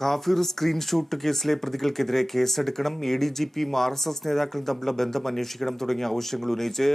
കാഫിർ സ്ക്രീൻഷോട്ട് കേസിലെ പ്രതികൾക്കെതിരെ കേസെടുക്കണം. എ ഡി ജി പിയും ആർ എസ് എസ് നേതാക്കളും തമ്മിലുള്ള ബന്ധം അന്വേഷിക്കണം തുടങ്ങിയ ആവശ്യങ്ങൾ ഉന്നയിച്ച്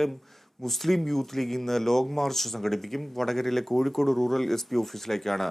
മുസ്ലിം യൂത്ത് ലീഗ് ഇന്ന് ലോങ് മാർച്ച് സംഘടിപ്പിക്കും. വടകരയിലെ കോഴിക്കോട് റൂറൽ എസ് പി ഓഫീസിലേക്കാണ്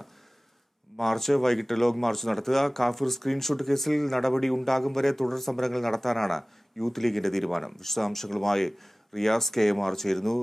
മാർച്ച്. വൈകിട്ട് ലോങ് മാർച്ച് നടത്തുക. കാഫിർ സ്ക്രീൻഷോട്ട് കേസിൽ നടപടി ഉണ്ടാകും വരെ തുടർ സമരങ്ങൾ നടത്താനാണ് യൂത്ത് ലീഗിന്റെ തീരുമാനം. വിശദാംശങ്ങളുമായി റിയാസ് കെ എം ആർ ചേരുന്നു.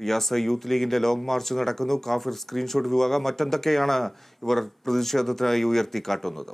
റിയാസ് യൂത്ത് ലീഗിന്റെ ലോങ് മാർച്ച് നടക്കുന്നു. കാഫിർ സ്ക്രീൻഷോട്ട് വിവാഹം മറ്റെന്തൊക്കെയാണ് ഇവർ പ്രതിഷേധത്തിനായി ഉയർത്തി കാട്ടുന്നത്?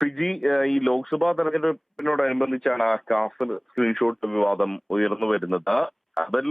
ഫിജി ഈ ലോക്സഭാ തെരഞ്ഞെടുപ്പിനോടനുബന്ധിച്ചാണ് കാഫിർ സ്ക്രീൻഷോട്ട് വിവാദം ഉയർന്നു വരുന്നത്. അതിൽ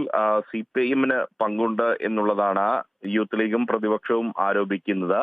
സി പി ഐഎമ്മിന് പങ്കുണ്ട് എന്നുള്ളതാണ് യൂത്ത് ലീഗും പ്രതിപക്ഷവും ആരോപിക്കുന്നത്.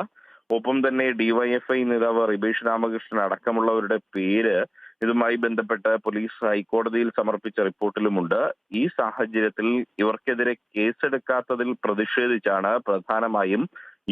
ഒപ്പം തന്നെ ഡിവൈഎഫ്ഐ നേതാവ് റിബേഷ് രാമകൃഷ്ണൻ അടക്കമുള്ളവരുടെ പേര് ഇതുമായി ബന്ധപ്പെട്ട് പോലീസ് ഹൈക്കോടതിയിൽ സമർപ്പിച്ച റിപ്പോർട്ടിലുമുണ്ട്. ഈ സാഹചര്യത്തിൽ ഇവർക്കെതിരെ കേസെടുക്കാത്തതിൽ പ്രതിഷേധിച്ചാണ് പ്രധാനമായും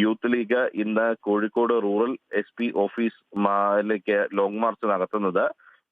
യൂത്ത് ലീഗ് ഇന്ന് കോഴിക്കോട് റൂറൽ എസ് പി ഓഫീസിലേക്ക് ലോങ് മാർച്ച് നടത്തുന്നത്.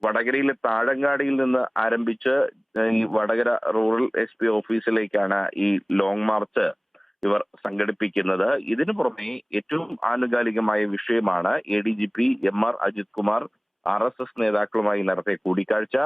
വടകരയിലെ താഴങ്ങാടിയിൽ നിന്ന് ആരംഭിച്ച് ഈ വടകര റൂറൽ എസ് പി ഓഫീസിലേക്കാണ് ഈ ലോങ് മാർച്ച് ഇവർ സംഘടിപ്പിക്കുന്നത്. ഇതിനു പുറമെ ഏറ്റവും ആനുകാലികമായ വിഷയമാണ് A D G P M R Ajith Kumar R S S നേതാക്കളുമായി നടത്തിയ കൂടിക്കാഴ്ച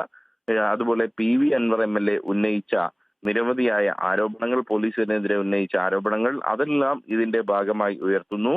അതുപോലെ P V Anvar M L A ഉന്നയിച്ച നിരവധിയായ ആരോപണങ്ങൾ പോലീസിനെതിരെ ഉന്നയിച്ച ആരോപണങ്ങൾ അതെല്ലാം ഇതിന്റെ ഭാഗമായി ഉയർത്തുന്നു.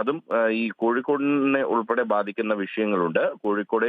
അതും ഈ കോഴിക്കോടിനെ ഉൾപ്പെടെ ബാധിക്കുന്ന വിഷയങ്ങളുണ്ട്. കോഴിക്കോട്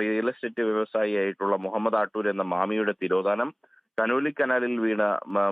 റിയൽ എസ്റ്റേറ്റ് വ്യവസായിയായിട്ടുള്ള മുഹമ്മദ് ആട്ടൂർ എന്ന മാമിയുടെ തിരോധാനം കനോലി കനാലിൽ വീണ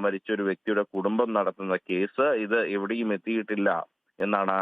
മരിച്ച ഒരു വ്യക്തിയുടെ കുടുംബം നടത്തുന്ന കേസ് ഇത് എവിടെയും എത്തിയിട്ടില്ല. എന്നാണ്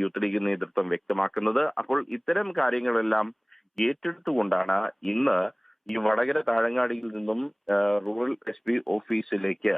യൂത്ത് ലീഗ് നേതൃത്വം വ്യക്തമാക്കുന്നത്. അപ്പോൾ ഇത്തരം കാര്യങ്ങളെല്ലാം ഏറ്റെടുത്തുകൊണ്ടാണ് ഇന്ന് ഈ വടകര താഴങ്ങാടിയിൽ നിന്നും റൂറൽ എസ് പി ഓഫീസിലേക്ക്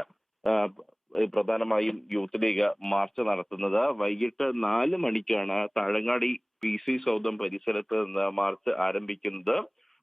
പ്രധാനമായും യൂത്ത് ലീഗ് മാർച്ച് നടത്തുന്നത്. വൈകിട്ട് നാല് മണിക്കാണ് താഴങ്ങാടി പി സി സൗദം പരിസരത്ത് നിന്ന് മാർച്ച് ആരംഭിക്കുന്നത്.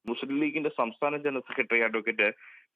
മുസ്ലിം ലീഗിന്റെ സംസ്ഥാന general secretary advocate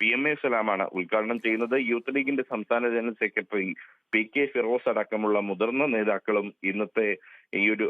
P M A സലാമാണ് ഉദ്ഘാടനം ചെയ്യുന്നത്. യൂത്ത് ലീഗിന്റെ സംസ്ഥാന general secretary P K Firoz അടക്കമുള്ള മുതിർന്ന നേതാക്കളും ഇന്നത്തെ ഈ ഒരു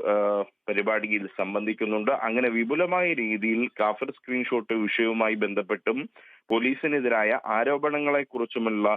പരിപാടിയിൽ സംബന്ധിക്കുന്നുണ്ട്. അങ്ങനെ വിപുലമായ രീതിയിൽ കാഫർ സ്ക്രീൻഷോട്ട് വിഷയവുമായി ബന്ധപ്പെട്ടും പോലീസിനെതിരായ ആരോപണങ്ങളെ കുറിച്ചുമുള്ള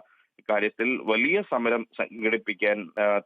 കാര്യത്തിൽ വലിയ സമരം സംഘടിപ്പിക്കാൻ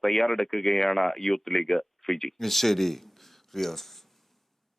തയ്യാറെടുക്കുകയാണ് യൂത്ത് ലീഗ്. ഫിജി. ശരി റിയാസ്.